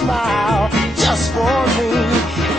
smile just for me.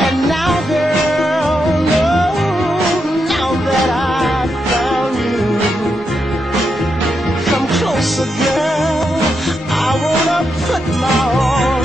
And now, girl, no, now that I've found you, come closer, girl. I wanna put my arms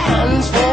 hands for